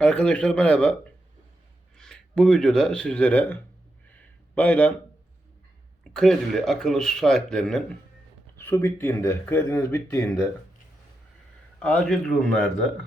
Arkadaşlar merhaba. Bu videoda sizlere Bayram kredili akıllı su saatlerinin su bittiğinde, krediniz bittiğinde acil durumlarda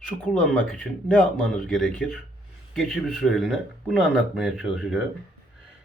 su kullanmak için ne yapmanız gerekir? Geçici bir süreliğine bunu anlatmaya çalışacağım.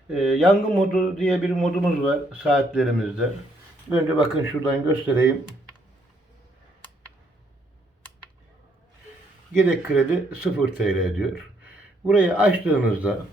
Ee, yangın modu diye bir modumuz var saatlerimizde. Önce bakın şuradan göstereyim. Yedek kredi 0 TL diyor. Burayı açtığınızda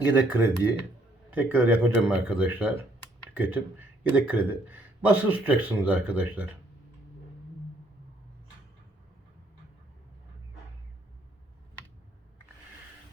yedek krediyi tekrar yapacağım arkadaşlar. Tüketim. Yedek kredi. Basılı tutacaksınız arkadaşlar.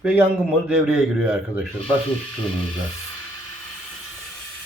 Ve yangın modu devreye giriyor arkadaşlar. Basılı tuttuğunuzda.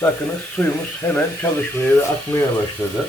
Bakınız suyumuz hemen çalışmaya ve akmaya başladı.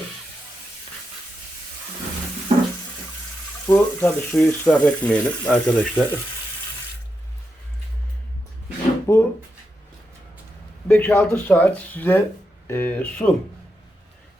Bu tabi suyu israf etmeyelim arkadaşlar. Bu 5-6 saat size e, su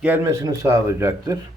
gelmesini sağlayacaktır.